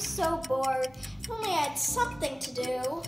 I'm so bored. If only I had something to do.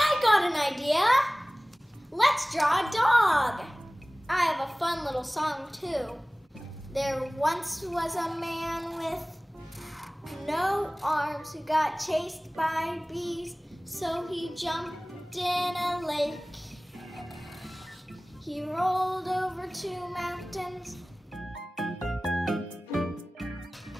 I got an idea. Let's draw a dog. I have a fun little song too. There once was a man with no arms who got chased by bees, so he jumped in a lake. He rolled over two mountains,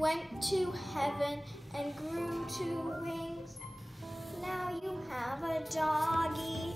went to heaven and grew two wings. Now you have a doggy.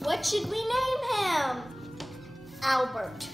What should we name him? Albert.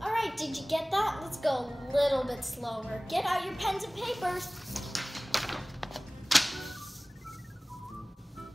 All right, did you get that? Let's go a little bit slower. Get out your pens and papers.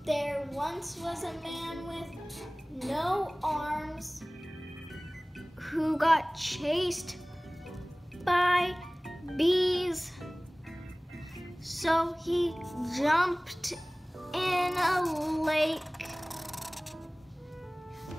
There once was a man with no arms who got chased by bees. So he jumped in a lake.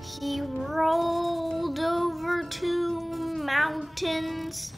He rolled over two mountains.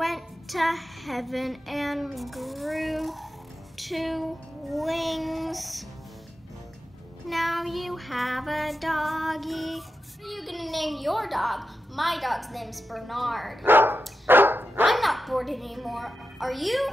Went to heaven and grew two wings. Now you have a doggy. What are you gonna name your dog? My dog's name's Bernard. I'm not bored anymore. Are you?